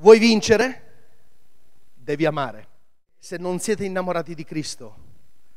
Vuoi vincere? Devi amare. Se non siete innamorati di Cristo,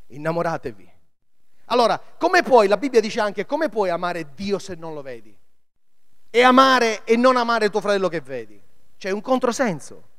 innamoratevi. Allora, come puoi, la Bibbia dice anche, come puoi amare Dio se non lo vedi? E amare e non amare tuo fratello che vedi? C'è un controsenso.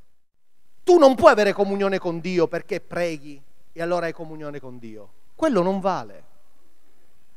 Tu non puoi avere comunione con Dio perché preghi e allora hai comunione con Dio. Quello non vale.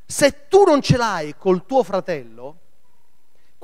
Se tu non ce l'hai col tuo fratello,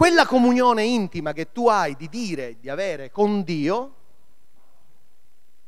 quella comunione intima che tu hai di dire, di avere con Dio,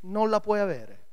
non la puoi avere.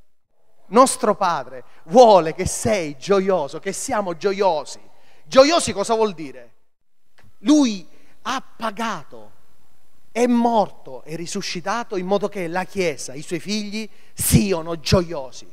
Nostro Padre vuole che sei gioioso, che siamo gioiosi. Gioiosi cosa vuol dire? Lui ha pagato, è morto, è risuscitato in modo che la Chiesa, i suoi figli, siano gioiosi.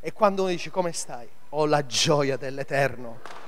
E quando uno dice come stai? Ho la gioia dell'Eterno